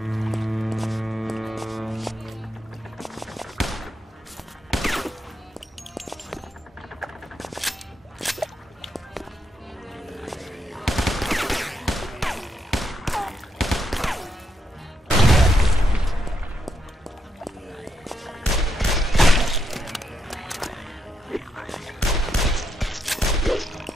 走。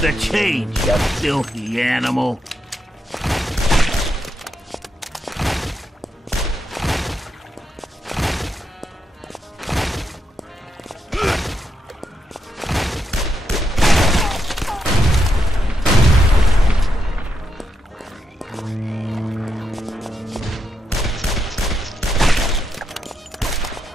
The change, you filthy animal.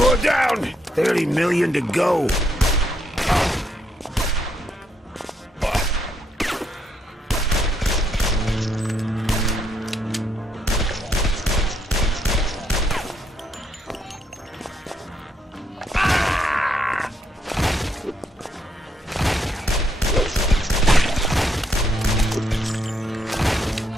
More down. 30 million to go.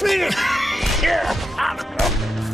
But don't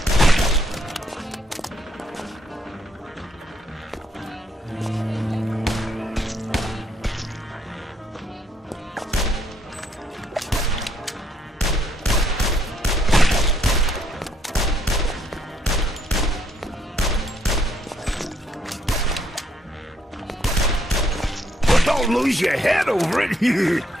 lose your head over it.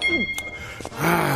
Beat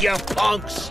you punks!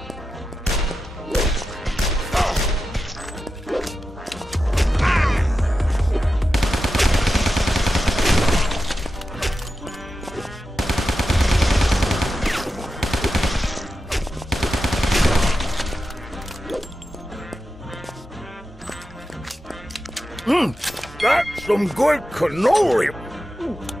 Mmm, that's some good cannoli.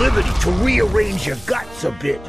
Liberty to rearrange your guts a bit.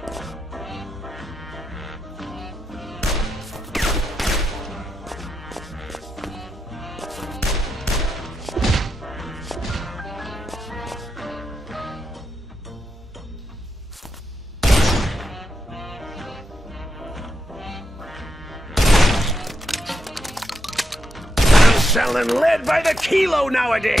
Selling lead by the kilo nowadays.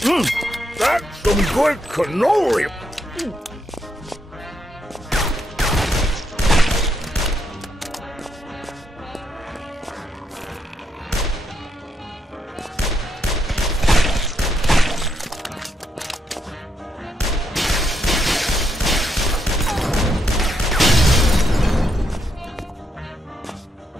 Mmm, that's some good cannoli.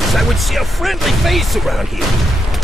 Once I would see a friendly face around here.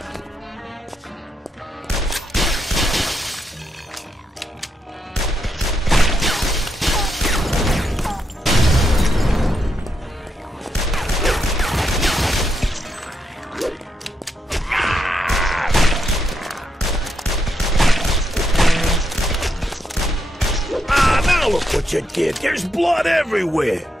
Did. There's blood everywhere.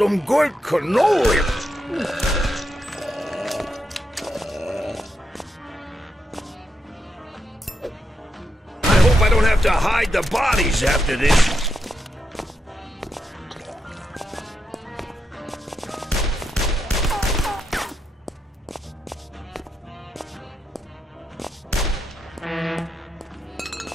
Some good. I hope I don't have to hide the bodies after this.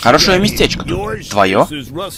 Хорошее местечко тут. Твое?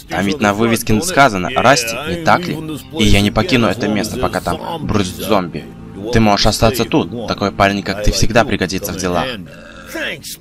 Там ведь на вывеске сказано «Расти», не так ли? И я не покину это место, пока там бродят зомби. Ты можешь остаться тут. Такой парень, как ты, всегда пригодится в делах.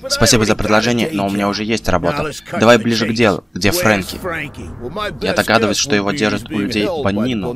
Спасибо за предложение, но у меня уже есть работа. Давай ближе к делу. Где Фрэнки? Я догадываюсь, что его держат у людей Банину.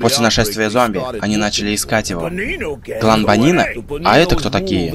После нашествия зомби они начали искать его. Клан Банина? А это кто такие?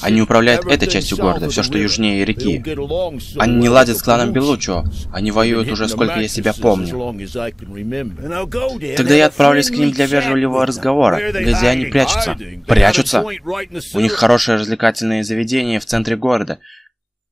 Они управляют этой частью города, все, что южнее реки. Они не ладят с кланом Белучо. Они воюют уже сколько я себя помню. Тогда я отправлюсь к ним для вежливого разговора. Где они прячутся? Прячутся? У них хорошее развлекательное заведение в центре города.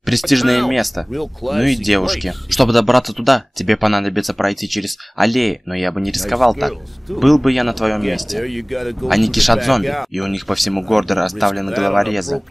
Престижное место. Ну и девушки. Чтобы добраться туда, тебе понадобится пройти через аллеи, но я бы не рисковал так. Был бы я на твоем месте. Они кишат зомби, и у них по всему городу расставлены головорезы.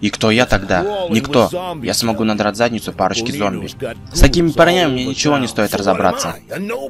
И кто я тогда? Никто. Я смогу надрать задницу парочки зомби. С такими парнями мне ничего не стоит разобраться.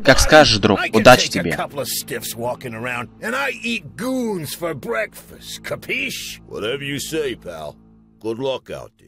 Как скажешь, друг, удачи тебе. Whatever you say, pal. Good luck out there.